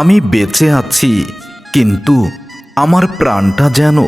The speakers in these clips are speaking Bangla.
আমি বেঁচে আছি, কিন্তু আমার প্রাণটা যেন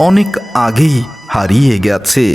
অনেক আগেই হারিয়ে গেছে।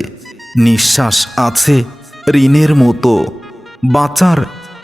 নিঃশ্বাস আছে ঋণের মতো। বাঁচার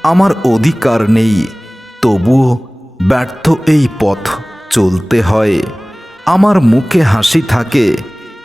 আমার অধিকার নেই, তবুও ব্যর্থ এই পথ চলতে হয়। আমার মুখে হাসি থাকে,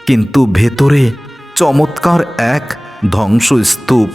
কিন্তু ভেতরে চমৎকার এক ধ্বংসস্তূপ।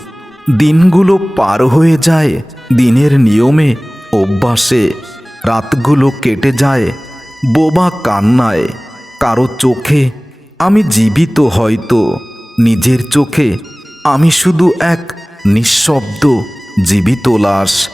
দিনগুলো পার হয়ে যায়, দিনের নিয়মে অভ্যাসে। রাতগুলো কেটে যায় বোবা কান্নায়। কারও চোখে আমি জীবিত হয়তো, নিজের চোখে আমি শুধু এক নিঃশব্দ জীবিত লাশ।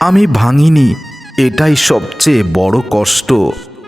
আমি ভাঙিনি, এটাই সবচেয়ে বড় কষ্ট।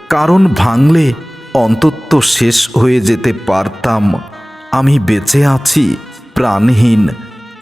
কারণ ভাঙলে অন্তত শেষ হয়ে যেতে পারতাম। আমি বেঁচে আছি, প্রাণহীন।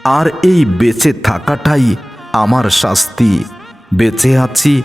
আর এই বেঁচে থাকাটাই আমার শাস্তি। বেঁচে আছি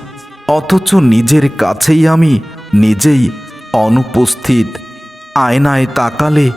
অথচ নিজের কাছেই আমি নিজেই অনুপস্থিত। আয়নায় তাকালে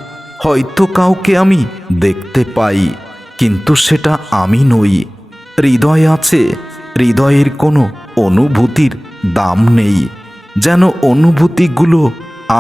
হয়তো কাউকে আমি দেখতে পাই, কিন্তু সেটা আমি নই। হৃদয় আছে, হৃদয়ের কোনো অনুভূতির দাম নেই। যেন অনুভূতিগুলো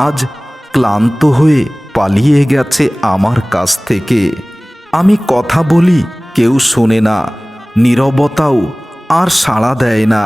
আজ ক্লান্ত হয়ে পালিয়ে গেছে আমার কাছ থেকে। আমি কথা বলি, কেউ শোনে না, নীরবতাও আর সাড়া দেয় না।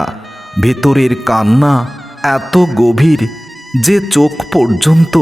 ভেতরের কান্না এত গভীর যে চোখ পর্যন্ত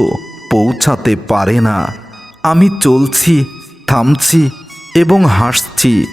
পৌঁছাতে পারে না। আমি চলছি, থামছি এবং হাসছি।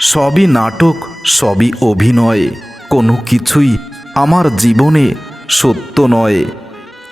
সবই নাটক, সবই অভিনয়। কোনো কিছুই আমার জীবনে সত্য নয়।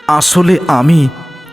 আসলে আমি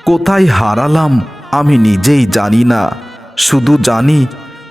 কোথায় হারালাম আমি নিজেই জানি না। শুধু জানি,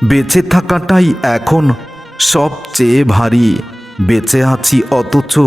বেঁচে থাকাটাই এখন সবচেয়ে ভারী। বেঁচে আছি অথচ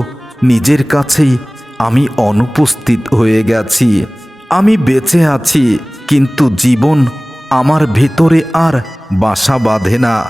নিজের কাছেই আমি অনুপস্থিত হয়ে গেছি। আমি বেঁচে আছি, কিন্তু জীবন আমার ভেতরে আর বাসা বাঁধে না।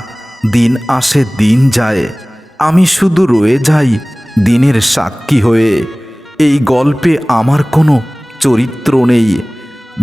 দিন আসে, দিন যায়। আমি শুধু রয়ে যাই দিনের সাক্ষী হয়ে। এই গল্পে আমার কোনো চরিত্র নেই।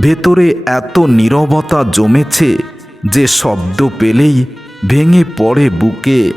ভেতরে এত নীরবতা জমেছে যে শব্দ পেলেই ভেঙে পড়ে বুকে।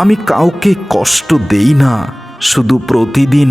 আমি কাউকে কষ্ট দেই না, শুধু প্রতিদিন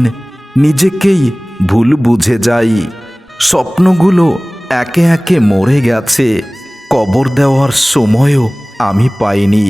নিজেকেই ভুল বুঝে যাই। স্বপ্নগুলো একে একে মরে গেছে, কবর দেওয়ার সময়ও আমি পাইনি।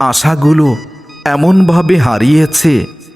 আশাগুলো এমনভাবে হারিয়েছে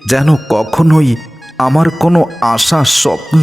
যেন কখনোই আমার কোনো আশা, স্বপ্ন,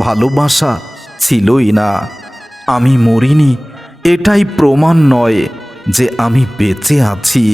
ভালোবাসা ছিলই না। আমি মরিনি, এটাই প্রমাণ নয় যে আমি বেঁচে আছি।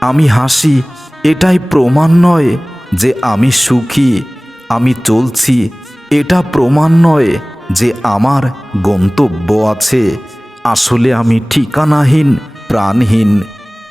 আমি হাসি, এটাই প্রমাণ নয় যে আমি সুখী, আমি চলছি। এটা প্রমাণ নয় যে আমার গন্তব্য আছে। আসলে আমি ঠিকানাহীন, প্রাণহীন।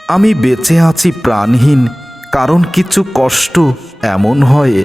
আমি বেঁচে আছি প্রাণহীন, কারণ কিছু কষ্ট এমন হয়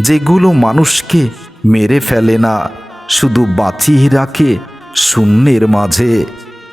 যেগুলো মানুষকে মেরে ফেলে না, শুধু বাঁচিয়ে রাখে শূন্যের মাঝে।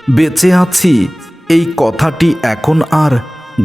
বেঁচে আছি, এই কথাটি এখন আর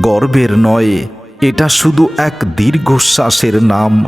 গর্বের নয়। এটা শুধু এক দীর্ঘশ্বাসের নাম।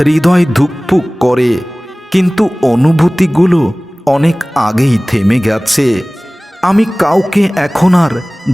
হৃদয় ধুকপুক করে। কিন্তু অনুভূতিগুলো অনেক আগেই থেমে গেছে। আমি কাউকে এখন আর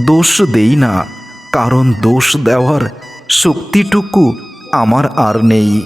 দোষ দেই না। কারণ দোষ দেওয়ার শক্তিটুকু আমার আর নেই।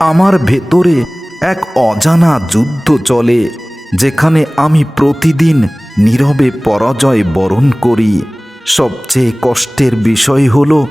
আমার ভেতরে এক অজানা যুদ্ধ চলে, যেখানে আমি প্রতিদিন নীরবে পরাজয় বরণ করি। সবচেয়ে কষ্টের বিষয় হলো,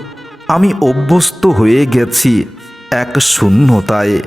আমি অভ্যস্ত হয়ে গেছি এক শূন্যতায়।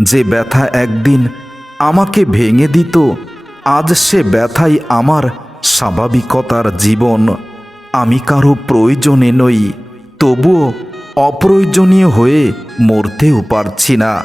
যে ব্যথা একদিন আমাকে ভেঙে দিত, আজ সে ব্যথাই আমার স্বাভাবিকতার জীবন। আমি কারও প্রয়োজনে নই, তবুও অপ্রয়োজনীয় হয়ে মরতেও পারছি না।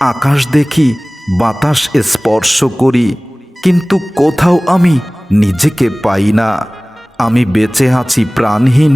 আকাশ দেখি বাতাস স্পর্শ করি, কিন্তু কোথাও আমি নিজেকে পাই না। আমি বেঁচে আছি প্রাণহীন,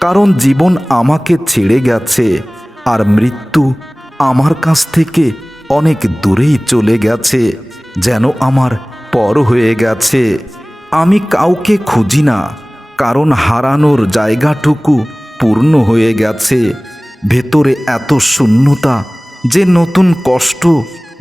কারণ জীবন আমাকে ছেড়ে গেছে, আর মৃত্যু আমার কাছ থেকে অনেক দূরেই চলে গেছে, যেন আমার পর হয়ে গেছে। আমি কাউকে খুঁজি না, কারণ হারানোর জায়গাটুকু পূর্ণ হয়ে গেছে। ভেতরে এত শূন্যতা যে নতুন কষ্ট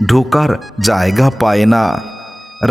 ঢোকার জায়গা পায় না।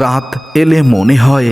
রাত এলে মনে হয়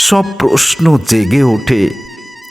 সব প্রশ্ন জেগে ওঠে।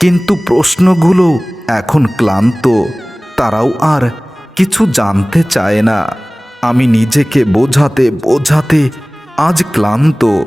কিন্তু প্রশ্নগুলো এখন ক্লান্ত। তারাও আর কিছু জানতে চায় না। আমি নিজেকে বোঝাতে বোঝাতে আজ ক্লান্ত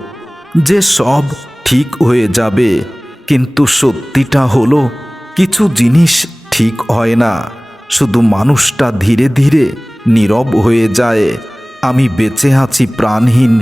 যে সব ঠিক হয়ে যাবে। কিন্তু সত্যিটা হলো, কিছু জিনিস ঠিক হয় না। শুধু মানুষটা ধীরে ধীরে নীরব হয়ে যায়। আমি বেঁচে আছি প্রাণহীন,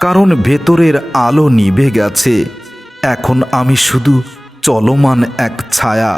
কারণ ভেতরের আলো নিভে গেছে। এখন আমি শুধু চলমান এক ছায়া,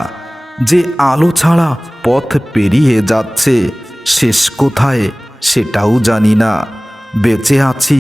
যে আলো ছাড়া পথ পেরিয়ে যাচ্ছে, শেষ কোথায় সেটাও জানি না। বেঁচে আছি,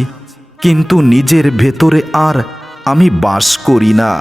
কিন্তু নিজের ভেতরে আর আমি বাস করি না।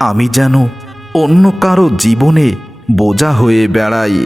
আমি যেন অন্য কারও জীবনে বোঝা হয়ে বেড়াই,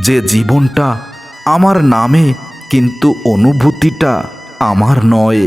যে জীবনটা আমার নামে কিন্তু অনুভূতিটা আমার নয়।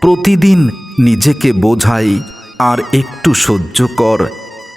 প্রতিদিন নিজেকে বোঝাই আর একটু সহ্য কর।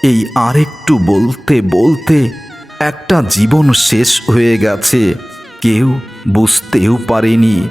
এই আর একটু বলতে বলতে একটা জীবন শেষ হয়ে গেছে। কেউ বুঝতেও পারেনি।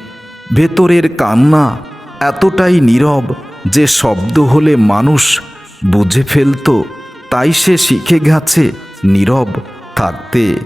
ভেতরের কান্না এতটাই নীরব যে শব্দ হলে মানুষ বুঝে ফেলতো, তাই সে শিখে গেছে নীরব থাকতে।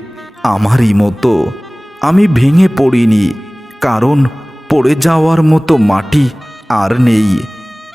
আমারই মতো। আমি ভেঙে পড়িনি, কারণ পড়ে যাওয়ার মতো মাটি আর নেই।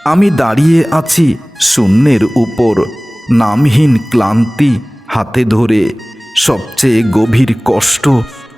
আমি দাঁড়িয়ে আছি শূন্যের উপর। নামহীন ক্লান্তি হাতে ধরে। সবচেয়ে গভীর কষ্ট,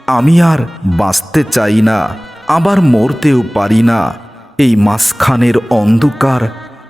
আমি আর বাঁচতে চাই না, আবার মরতেও পারি না। এই মাঝখানের অন্ধকার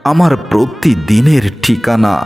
আমার প্রতিদিনের ঠিকানা।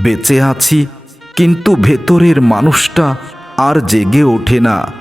বেঁচে আছি, কিন্তু ভেতরের মানুষটা আর জেগে ওঠে না।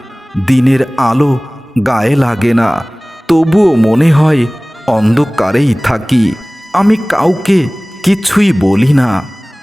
দিনের আলো গায়ে লাগে না, তবুও মনে হয় অন্ধকারেই থাকি। আমি কাউকে কিছুই বলি না,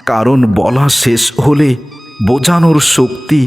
কারণ বলা শেষ হলে বোঝানোর শক্তি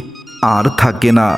আর থাকে না।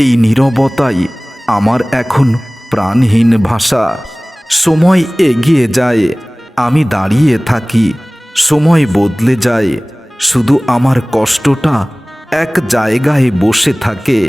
এই নীরবতাই আমার এখন প্রাণহীন ভাষা। সময় এগিয়ে যায়, আমি দাঁড়িয়ে থাকি, সময় বদলে যায়। শুধু আমার কষ্টটা এক জায়গায় বসে থাকে।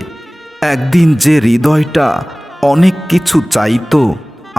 একদিন যে হৃদয়টা অনেক কিছু চাইতো,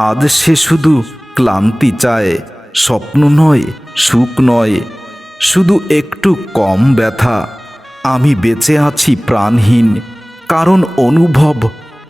আজ সে শুধু ক্লান্তি চায়। স্বপ্ন নয়, সুখ নয়, শুধু একটু কম ব্যথা। আমি বেঁচে আছি প্রাণহীন, কারণ অনুভব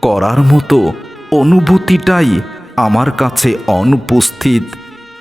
করার মতো অনুভূতিটাই আমার কাছে অনুপস্থিত।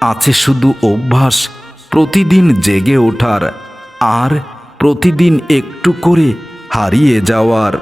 আছে শুধু অভ্যাস, প্রতিদিন জেগে ওঠার, আর প্রতিদিন একটু করে হারিয়ে যাওয়ার।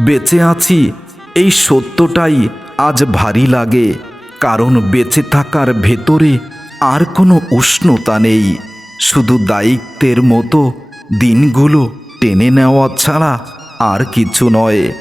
বেঁচে আছি, এই সত্যটাই আজ ভারী লাগে, কারণ বেঁচে থাকার ভেতরে আর কোনো উষ্ণতা নেই। শুধু দায়িত্বের মতো দিনগুলো টেনে নেওয়া ছাড়া আর কিছু নয়।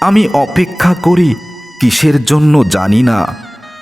আমি অপেক্ষা করি কিসের জন্য জানি না।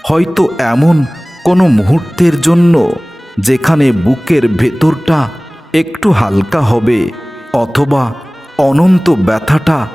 হয়তো এমন কোনো মুহূর্তের জন্য যেখানে বুকের ভেতরটা একটু হালকা হবে অথবা অনন্ত ব্যথাটা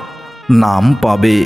নাম পাবে।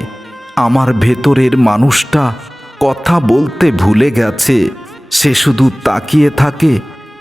আমার ভেতরের মানুষটা কথা বলতে ভুলে গেছে। সে শুধু তাকিয়ে থাকে,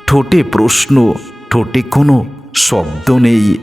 ঠোঁটে প্রশ্ন, ঠোঁটে কোনো শব্দ নেই।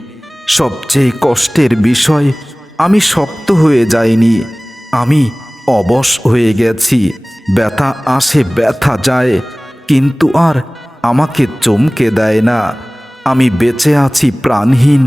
সবচেয়ে কষ্টের বিষয়, আমি শক্ত হয়ে যাইনি, আমি অবশ হয়ে গেছি। ব্যথা আসে, ব্যথা যায়, কিন্তু আর আমাকে চমকে দেয় না। আমি বেঁচে আছি প্রাণহীন,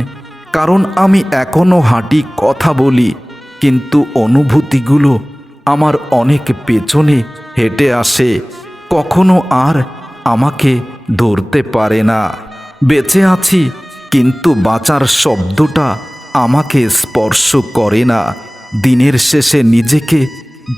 কারণ আমি এখনও হাঁটি কথা বলি, কিন্তু অনুভূতিগুলো আমার অনেক পেছনে হেঁটে আসে। কখনো আর আমাকে ধরতে পারে না। বেঁচে আছি, কিন্তু বাঁচার শব্দটা আমাকে স্পর্শ করে না। দিনের শেষে নিজেকে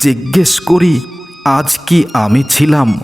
জিজ্ঞেস করি, আজ কি আমি ছিলাম?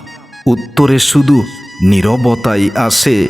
উত্তরে শুধু, নীরবতাই আসে।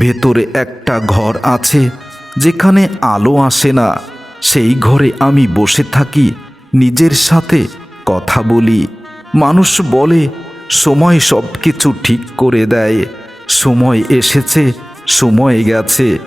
ভেতরে একটা ঘর আছে, যেখানে আলো আসে না। সেই ঘরে আমি বসে থাকি, নিজের সাথে কথা বলি। মানুষ বলে সময় সব কিছু ঠিক করে দেয়। সময় এসেছে, সময় গেছে।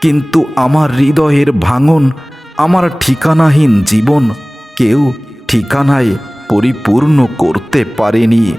কিন্তু আমার হৃদয়ের ভাঙন, আমার ঠিকানাহীন জীবন কেউ ঠিকানায় পরিপূর্ণ করতে পারেনি।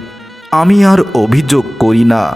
আমি আর অভিযোগ করি না,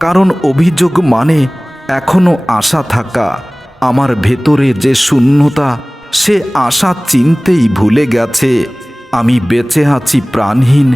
কারণ অভিযোগ মানে এখনও আশা থাকা। আমার ভেতরে যে শূন্যতা, সে আশা চিনতেই ভুলে গেছে। আমি বেঁচে আছি প্রাণহীন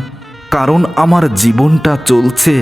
কারণ আমার জীবনটা চলছে,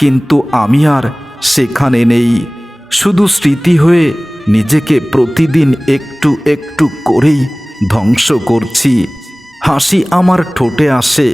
কিন্তু আমি আর সেখানে নেই। শুধু স্মৃতি হয়ে নিজেকে প্রতিদিন একটু একটু করেই ধ্বংস করছি। হাসি আমার ঠোঁটে আসে,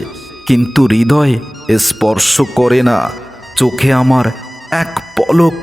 কিন্তু হৃদয় স্পর্শ করে না। চোখে আমার এক পলক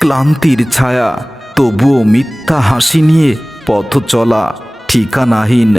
ক্লান্তির ছায়া, তবুও মিথ্যা হাসি নিয়ে পথ চলা ঠিকানাহীন।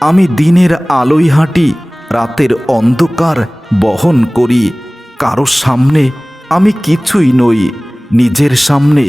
আমি দিনের আলোয় হাঁটি রাতের অন্ধকার বহন করি। কারও সামনে আমি কিছুই নই। নিজের সামনে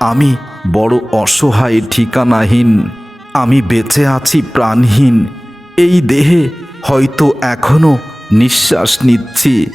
আমি বড় অসহায় ঠিকানাহীন। আমি বেঁচে আছি প্রাণহীন। এই দেহে হয়তো এখনও নিঃশ্বাস নিচ্ছি।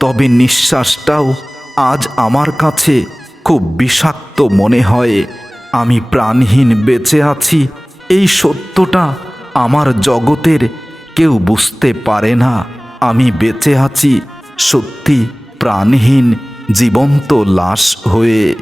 তবে নিঃশ্বাসটাও আজ আমার কাছে খুব বিষাক্ত মনে হয়। আমি প্রাণহীন বেঁচে আছি। এই সত্যটা আমার জগতের কেউ বুঝতে পারে না। আমি বেঁচে আছি সত্যি প্রাণহীন জীবন্ত লাশ হয়ে।